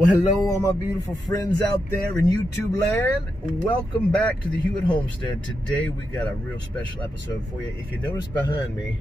Well, hello, all my beautiful friends out there in YouTube land. Welcome back to the Hewett Homestead. Today, we got a real special episode for you. If you notice behind me,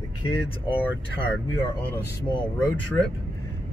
the kids are tired. We are on a small road trip,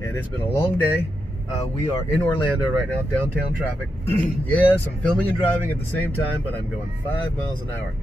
and it's been a long day. Uh, we are in Orlando right now, downtown traffic. yes, I'm filming and driving at the same time, but I'm going five miles an hour.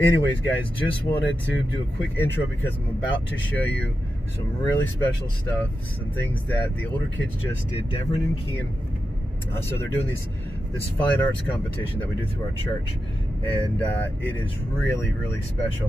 Anyways, guys, just wanted to do a quick intro because I'm about to show you some really special stuff, some things that the older kids just did, Devaryn and Kian. Uh, so they're doing these this fine arts competition that we do through our church, and uh, it is really, really special.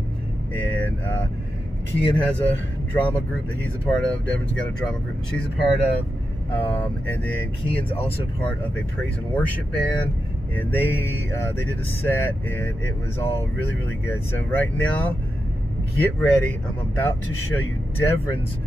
And uh, Kian has a drama group that he's a part of. Devaryn's got a drama group that she's a part of. Um, and then Kian's also part of a praise and worship band and they uh, they did a set and it was all really really good so right now get ready. I'm about to show you Devaryn's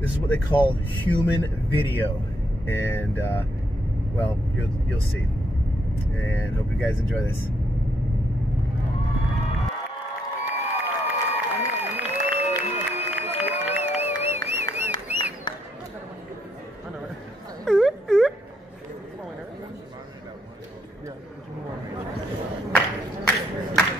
this is what they call human video. And uh, well you'll, you'll see. And hope you guys enjoy this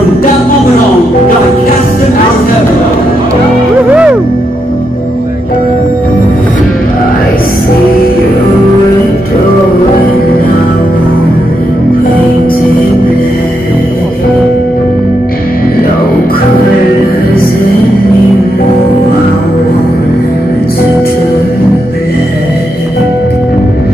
from that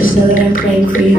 just know that I'm praying for you.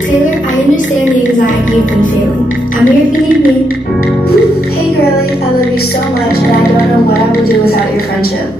Taylor, I understand the anxiety you've been feeling. I'm here if you need me. Hey, girlie, I love you so much, and I don't know what I will do without your friendship.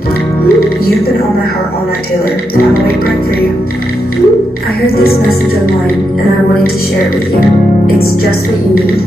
You've been on my heart all night, Taylor, and I'm waiting praying for you. I heard this message online, and I wanted to share it with you. It's just what you need.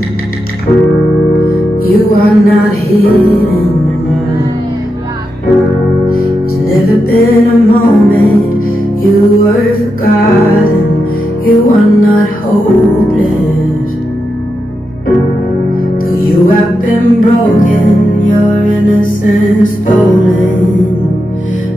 You are not hidden. There's never been a moment you were forgotten. You are not hopeless. Though you have been broken, your innocence stolen.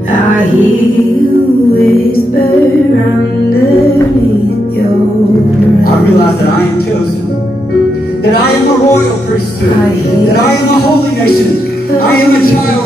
I hear you whisper underneath your I realize that I am chosen, that I am a royal priesthood, that I am a holy nation. I am a child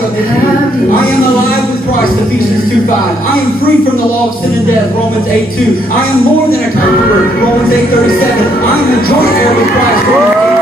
Christ, Ephesians 2 5. I am free from the law of sin and death, Romans 8 2. I am more than a conqueror, Romans 8 37. I am a joint heir with Christ, Romans 8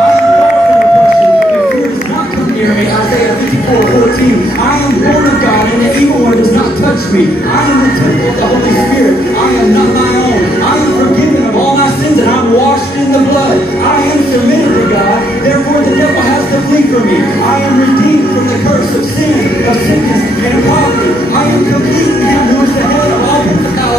I am far from oppression, and fear does not come near me, Isaiah 54 14. I am born of God, and the evil one does not touch me. I am the temple of the Holy Spirit. I am not my own. I am forgiven of all my sins, and I'm washed in the blood. I am submitted to God, therefore the devil has to flee from me. I am redeemed from the curse of sin, of sickness,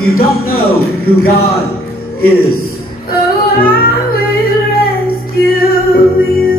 if you don't know who God is. Oh, I will rescue you.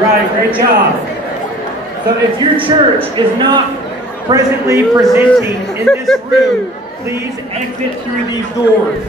Right, great job. So if your church is not presently presenting in this room, please exit through these doors.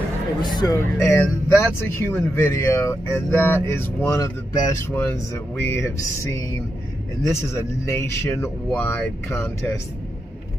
So And that's a human video, and that is one of the best ones that we have seen. And this is a nationwide contest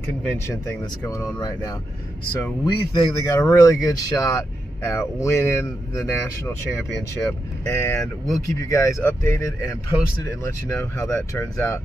convention thing that's going on right now. So we think they got a really good shot at winning the national championship. And we'll keep you guys updated and posted and let you know how that turns out.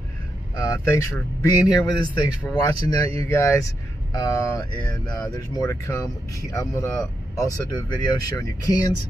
Uh, thanks for being here with us. Thanks for watching that, you guys. Uh, and uh, there's more to come. I'm gonna also do a video showing you Kian's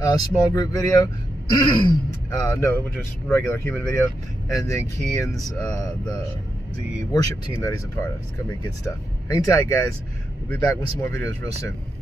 uh, small group video. uh, no, it was just regular human video, and then Kian's uh, the the worship team that he's a part of. It's gonna be good stuff. Hang tight, guys. We'll be back with some more videos real soon.